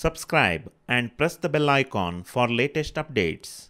subscribe and press the bell icon for latest updates.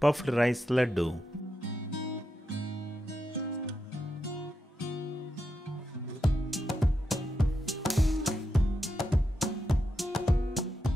Puffed Rice Laddu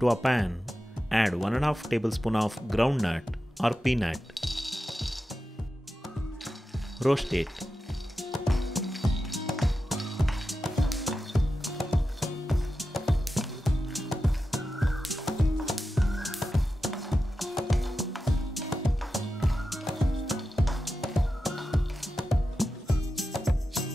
To a pan, add 1 2 tablespoon of groundnut or peanut. Roast it.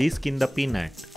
Deskin the peanut.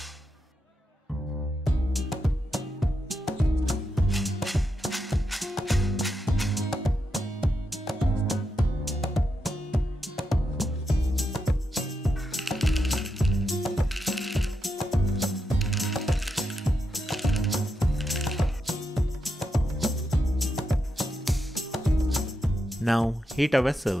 Now heat a vessel.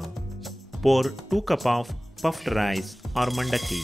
Pour 2 cup of puffed rice or mandaki.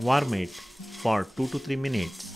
Warm it for 2 to 3 minutes.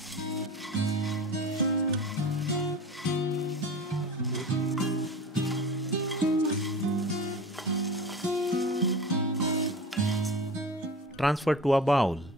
Transfer to a bowl.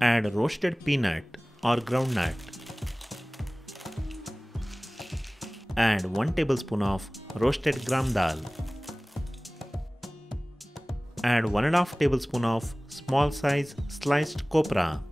Add roasted peanut or groundnut. Add 1 tablespoon of roasted gram dal. Add 1 1/2 tablespoon of small size sliced copra.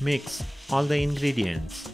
Mix all the ingredients.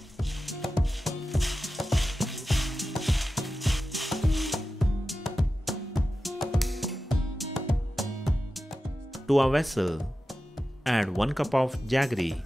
To a vessel, add 1 cup of jaggery.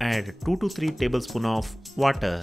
Add 2 to 3 tablespoon of water.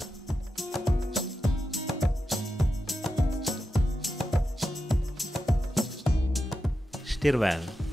Stir well.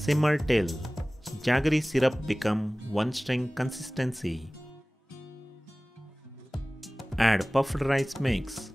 Simmer till jaggery syrup become one string consistency. Add puffed rice mix.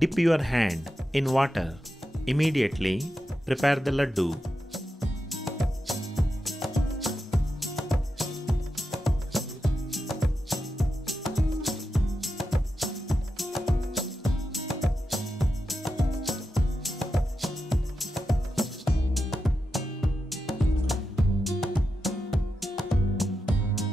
Dip your hand in water. Immediately prepare the laddu.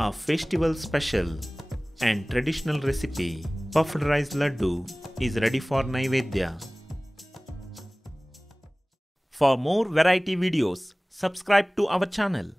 A festival special and traditional recipe, puffed rice laddu, is ready for Naivedya. For more variety videos, subscribe to our channel.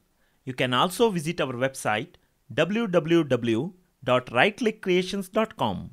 You can also visit our website www.rightclickcreations.com.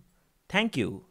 Thank you.